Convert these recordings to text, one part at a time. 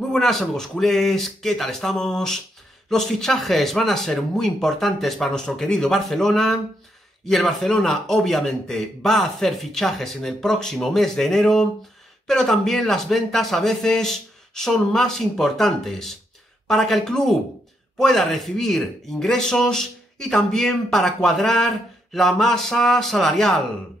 Muy buenas amigos culés, ¿qué tal estamos? Los fichajes van a ser muy importantes para nuestro querido Barcelona y el Barcelona obviamente va a hacer fichajes en el próximo mes de enero, pero también las ventas a veces son más importantes para que el club pueda recibir ingresos y también para cuadrar la masa salarial.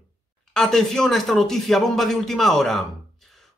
Atención a esta noticia bomba de última hora.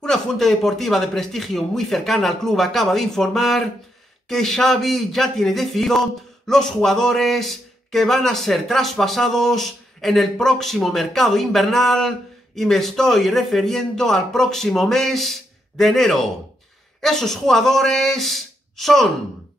Una fuente deportiva de prestigio muy cercana al club acaba de informar que Xavi ya tiene decidido los jugadores que van a ser traspasados en el próximo mercado invernal y me estoy refiriendo al próximo mes de enero. Esos jugadores son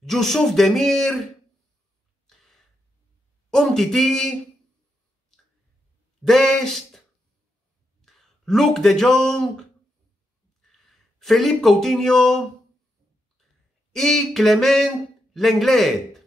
Yusuf Demir, Umtiti, Dest, Luke de Jong, Felipe Coutinho y Clement Lenglet.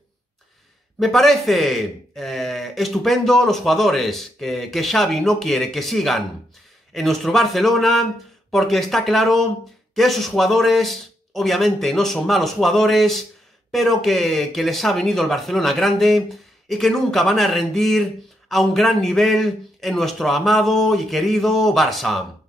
Me parece eh, estupendo los jugadores que, Xavi no quiere que sigan en nuestro Barcelona porque está claro que esos jugadores obviamente no son malos jugadores pero que, que les ha venido el Barcelona grande y que nunca van a rendir a un gran nivel en nuestro amado y querido Barça.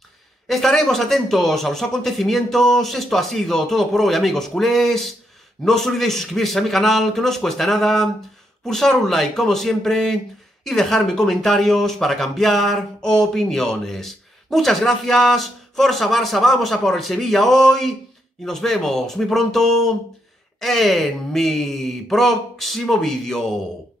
Estaremos atentos a los acontecimientos. Esto ha sido todo por hoy, amigos culés. No os olvidéis suscribirse a mi canal, que no os cuesta nada. Pulsar un like, como siempre. Y dejarme comentarios para cambiar opiniones. Muchas gracias. Forza Barça, vamos a por el Sevilla hoy. Y nos vemos muy pronto en mi próximo vídeo.